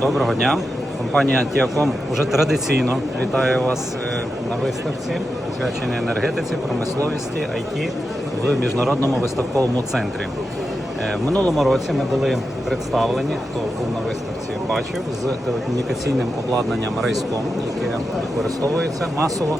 Доброго дня. Компанія Тіаком вже традиційно вітає вас е, на виставці, присвяченій енергетиці, промисловості, IT в міжнародному виставковому центрі. Е, В минулому році ми були представлені, хто був на виставці, бачив з телекомунікаційним обладнанням Рейском, яке використовується масово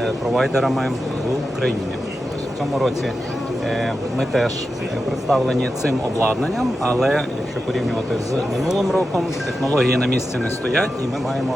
е, провайдерами в Україні. В цьому році ми теж представлені цим обладнанням, але якщо порівнювати з минулим роком, технології на місці не стоять, і ми маємо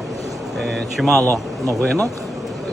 е, чимало новинок, е,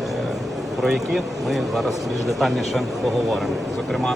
про які ми зараз більш детальніше поговоримо. Зокрема,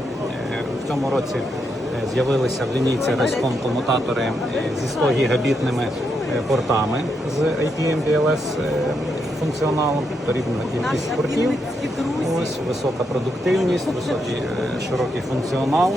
е, в цьому році е, з'явилися в лінійці Rescom комутатори е, зі 100 гігабітними е, портами з IP-MPLS е, функціоналом, порівняна кількість портів. Ось висока продуктивність, високий е, широкий функціонал.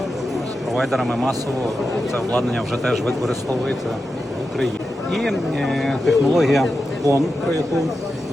Ось провайдерами масово це обладнання вже теж використовується в Україні. І е, технологія PON, про яку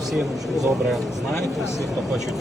всі добре знають, всі, хто хочуть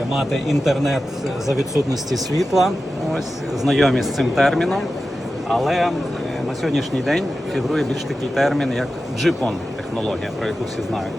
е, мати інтернет за відсутності світла, ось знайомі з цим терміном. Але на сьогоднішній день фігурує більш такий термін, як GPON технологія, про яку всі знають.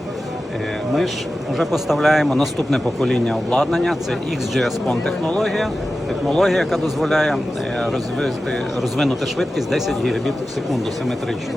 Е, Ми ж вже поставляємо наступне покоління обладнання. Це XGS-PON технологія. Технологія, яка дозволяє е, розвити, розвинути швидкість 10 гігабіт в секунду симетрично.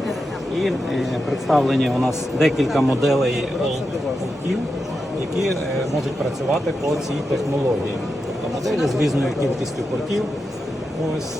І е, представлені у нас декілька моделей портів, які можуть працювати по цій технології. Тобто моделі з різною кількістю портів. Ось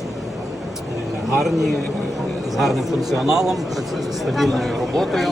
гарні з гарним функціоналом, стабільною роботою.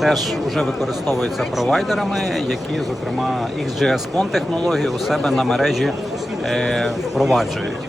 Теж вже використовуються провайдерами, які, зокрема, XGS PON технології у себе на мережі е, впроваджують.